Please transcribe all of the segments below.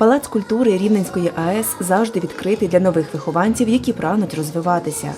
Палац культури Рівненської АЕС завжди відкритий для нових вихованців, які прагнуть розвиватися.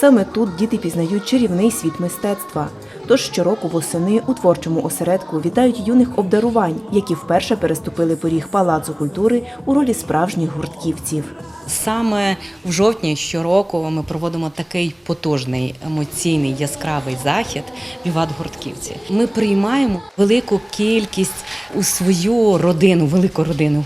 Саме тут діти пізнають чарівний світ мистецтва. Тож щороку восени у творчому осередку вітають юних обдарувань, які вперше переступили поріг палацу культури у ролі справжніх гуртківців. Саме в жовтні щороку ми проводимо такий потужний, емоційний, яскравий захід Віват гуртківці. Ми приймаємо велику кількість у свою родину, велику родину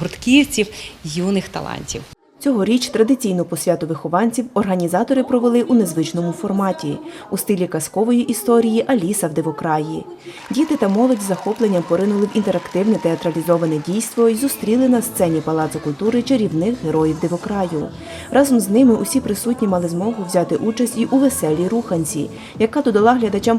гуртківців, юних талантів. Цьогоріч традиційну посвяту вихованців організатори провели у незвичному форматі у стилі казкової історії Аліса в дивокраї. Діти та молодь з захопленням поринули в інтерактивне театралізоване дійство і зустріли на сцені Палацу культури чарівних героїв дивокраю. Разом з ними усі присутні мали змогу взяти участь і у веселій руханці, яка додала глядачам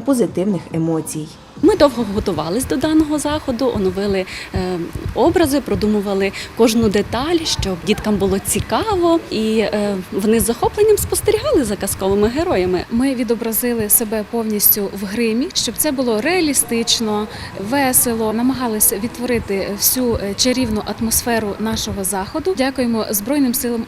позитивних емоцій. Ми довго готувалися до даного заходу, оновили е, образи, продумували кожну деталь, щоб діткам було цікаво, і е, вони з захопленням спостерігали за казковими героями. Ми відобразили себе повністю в гримі, щоб це було реалістично, весело. Намагалися відтворити всю е, чарівну атмосферу нашого заходу. Дякуємо Збройним силам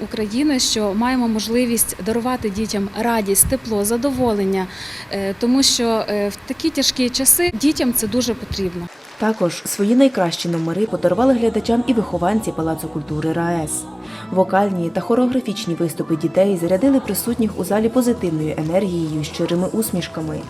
України, що маємо можливість дарувати дітям радість, тепло, задоволення, е, тому що в такі тяжкі часи дітям це дуже потрібно. Також свої найкращі номери подарували глядачам і вихованці Палацу культури РаЕС. Вокальні та хореографічні виступи дітей зарядили присутніх у залі позитивною енергією щирими усмішками.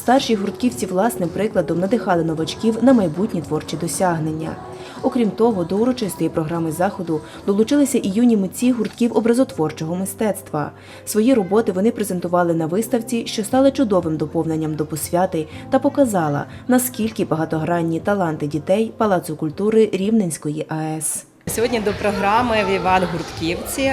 Старші гуртківці власним прикладом надихали новачків на майбутні творчі досягнення. Окрім того, до урочистої програми заходу долучилися і юні митці гуртків образотворчого мистецтва. Свої роботи вони презентували на виставці, що стала чудовим доповненням до посвяти та показала, наскільки багатогранні таланти дітей Палацу культури Рівненської АЕС. Сьогодні до програми Віват гуртківці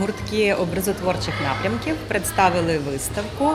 гуртки образотворчих напрямків представили виставку,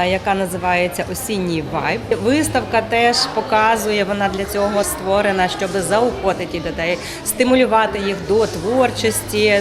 е, яка називається Осінній вайб. Виставка теж показує, вона для цього створена, щоб заохотити дітей, стимулювати їх до творчості.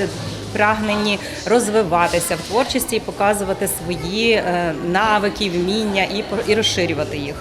Прагнені розвиватися в творчості і показувати свої е, навики, вміння і розширювати їх.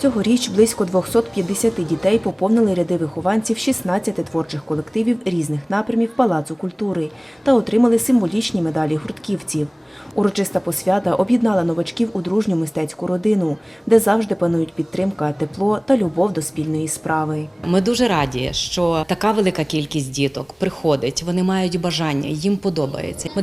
Цьогоріч близько 250 дітей поповнили ряди вихованців 16 творчих колективів різних напрямів Палацу культури та отримали символічні медалі гуртківців. Урочиста посвята об'єднала новачків у дружню мистецьку родину, де завжди панують підтримка, тепло та любов до спільної справи. Ми дуже раді, що така велика кількість діток приходить. Вони мають бажання, їм подобається. Ми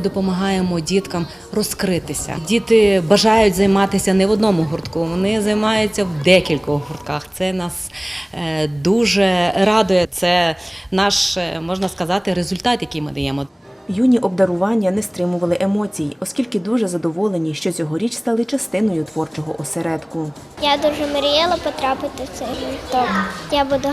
допомагаємо діткам розкритися. Діти бажають займатися не в одному гуртку, вони займаються в декількох гуртках. Це нас е, дуже радує. Це наш е, можна сказати результат, який ми даємо. Юні обдарування не стримували емоцій, оскільки дуже задоволені, що цьогоріч стали частиною творчого осередку. Я дуже мріяла потрапити в цей гурток. Я буду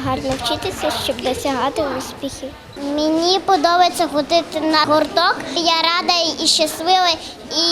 гарно вчитися, щоб досягати успіхів. Мені подобається ходити на гурток. Я рада і щаслива, і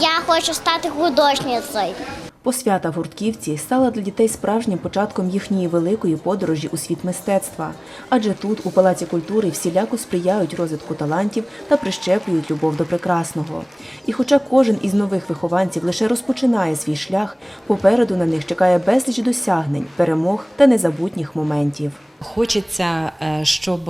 я хочу стати художницею. Посвята в гуртківці стала для дітей справжнім початком їхньої великої подорожі у світ мистецтва, адже тут, у Палаці культури, всіляко сприяють розвитку талантів та прищеплюють любов до прекрасного. І хоча кожен із нових вихованців лише розпочинає свій шлях, попереду на них чекає безліч досягнень, перемог та незабутніх моментів. Хочеться, е, щоб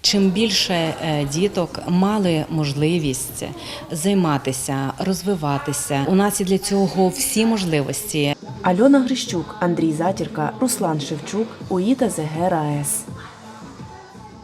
чим більше е, діток мали можливість займатися, розвиватися. У нас і для цього всі можливості. Альона Грищук, Андрій Затірка, Руслан Шевчук, УІТА ЗГ РаЕС.